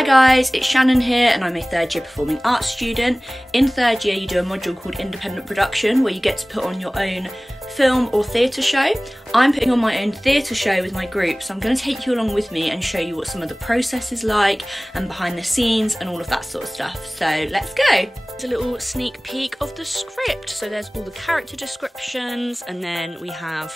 Hi guys, it's Shannon here and I'm a third year performing arts student. In third year you do a module called independent production where you get to put on your own film or theatre show. I'm putting on my own theatre show with my group so I'm going to take you along with me and show you what some of the process is like and behind the scenes and all of that sort of stuff. So let's go! A little sneak peek of the script. So there's all the character descriptions and then we have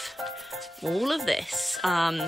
all of this. Um,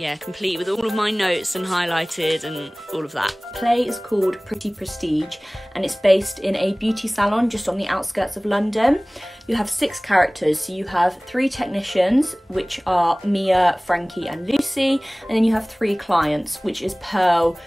yeah, complete with all of my notes and highlighted and all of that. Play is called Pretty Prestige and it's based in a beauty salon just on the outskirts of London. You have six characters, so you have three technicians, which are Mia, Frankie, and Lucy, and then you have three clients, which is Pearl,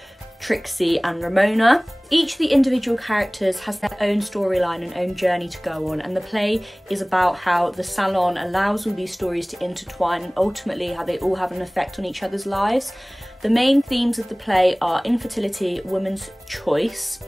Trixie and Ramona. Each of the individual characters has their own storyline and own journey to go on and the play is about how the salon allows all these stories to intertwine and ultimately how they all have an effect on each other's lives. The main themes of the play are infertility, women's choice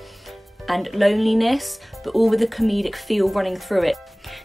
and loneliness, but all with a comedic feel running through it.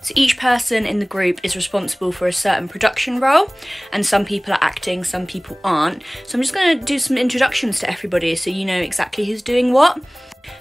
So each person in the group is responsible for a certain production role, and some people are acting, some people aren't. So I'm just going to do some introductions to everybody so you know exactly who's doing what.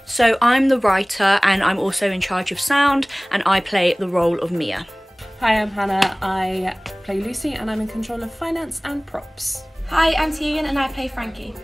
So I'm the writer and I'm also in charge of sound, and I play the role of Mia. Hi, I'm Hannah. I play Lucy and I'm in control of finance and props. Hi, I'm Tegan and I play Frankie.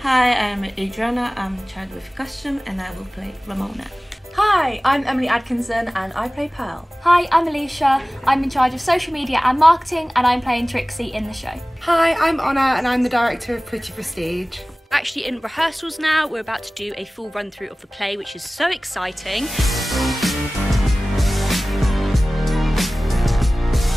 Hi, I'm Adriana. I'm in charge with costume and I will play Ramona. Hi, I'm Emily Atkinson and I play Pearl. Hi, I'm Alicia. I'm in charge of social media and marketing and I'm playing Trixie in the show. Hi, I'm Honor and I'm the director of Pretty Prestige. Actually in rehearsals now, we're about to do a full run through of the play, which is so exciting.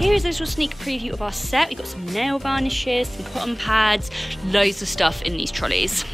Here's a little sneak preview of our set. We've got some nail varnishes, some cotton pads, loads of stuff in these trolleys.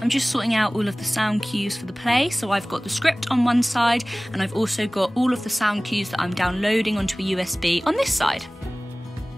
I'm just sorting out all of the sound cues for the play. So I've got the script on one side and I've also got all of the sound cues that I'm downloading onto a USB on this side.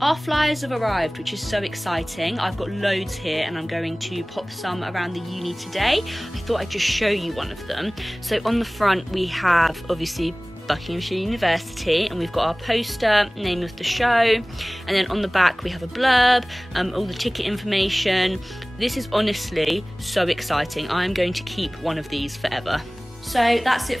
Our flyers have arrived, which is so exciting. I've got loads here and I'm going to pop some around the uni today. I thought I'd just show you one of them. So on the front we have obviously Buckinghamshire University and we've got our poster, name of the show, and then on the back we have a blurb, um, all the ticket information. This is honestly so exciting. I'm going to keep one of these forever. So that's it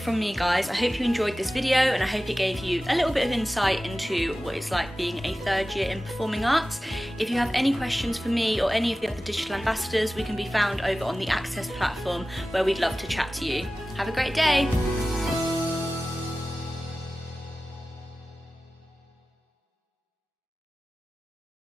from me guys. I hope you enjoyed this video and I hope it gave you a little bit of insight into what it's like being a third year in performing arts. If you have any questions for me or any of the other digital ambassadors, we can be found over on the Access platform where we'd love to chat to you. Have a great day.